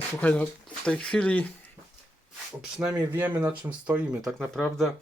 Słuchaj, no w tej chwili przynajmniej wiemy na czym stoimy. Tak naprawdę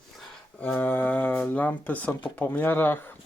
e, lampy są po pomiarach.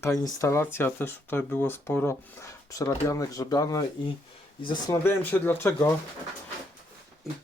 Ta instalacja też tutaj było sporo przerabiane, grzebiane i, i zastanawiałem się dlaczego.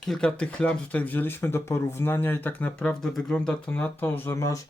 Kilka tych lamp tutaj wzięliśmy do porównania i tak naprawdę wygląda to na to, że masz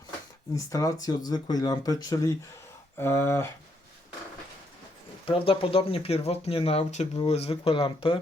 instalację od zwykłej lampy, czyli e, prawdopodobnie pierwotnie na aucie były zwykłe lampy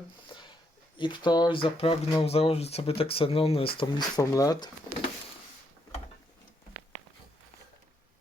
i ktoś zapragnął założyć sobie te ksenony z tą listwą LED.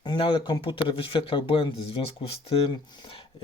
No ale komputer wyświetlał błędy, w związku z tym e,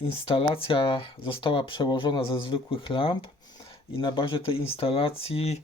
instalacja została przełożona ze zwykłych lamp i na bazie tej instalacji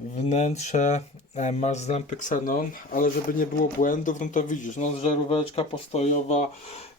wnętrze e, masz z lampy Xenon, ale żeby nie było błędów, no to widzisz, no żaróweczka postojowa,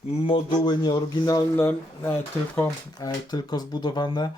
moduły nieoryginalne, e, tylko, e, tylko zbudowane,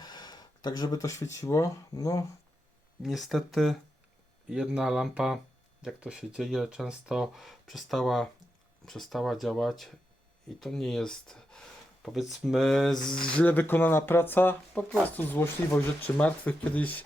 tak żeby to świeciło. No niestety jedna lampa, jak to się dzieje, często przestała, przestała działać i to nie jest powiedzmy źle wykonana praca, po prostu złośliwość rzeczy martwych, kiedyś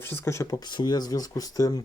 wszystko się popsuje, w związku z tym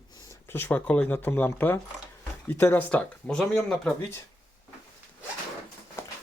przyszła kolej na tą lampę i teraz tak, możemy ją naprawić,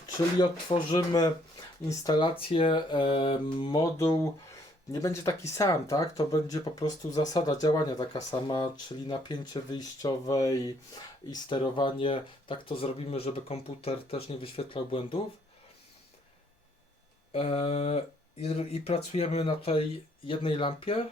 czyli otworzymy instalację, e, moduł nie będzie taki sam, tak? To będzie po prostu zasada działania taka sama, czyli napięcie wyjściowe i, i sterowanie. Tak to zrobimy, żeby komputer też nie wyświetlał błędów. E, i, I pracujemy na tej jednej lampie.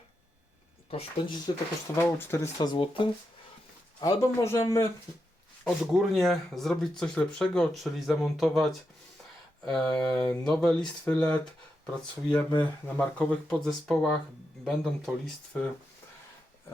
Kosz, będzie to kosztowało 400 zł. Albo możemy odgórnie zrobić coś lepszego, czyli zamontować e, nowe listwy LED. Pracujemy na markowych podzespołach. Będą to listwy e,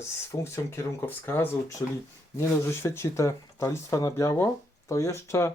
z funkcją kierunkowskazu, czyli nie dość, że świeci te, ta listwa na biało, to jeszcze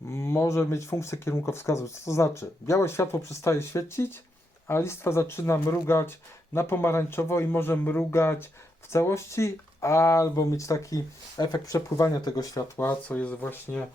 może mieć funkcję kierunkowskazu. Co to znaczy? Białe światło przestaje świecić, a listwa zaczyna mrugać na pomarańczowo i może mrugać w całości, albo mieć taki efekt przepływania tego światła, co jest właśnie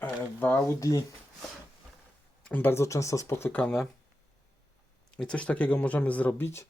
e, w Audi bardzo często spotykane. I coś takiego możemy zrobić.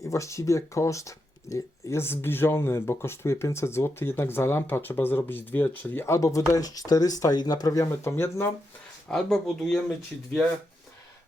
I właściwie koszt je- jest zbliżony, bo kosztuje 500 zł, jednak za lampa trzeba zrobić dwie, czyli albo wydajesz 400 i naprawiamy tą jedną, albo budujemy Ci dwie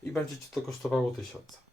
i będzie Ci to kosztowało 1000.